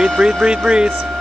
Breathe, breathe, breathe, breathe.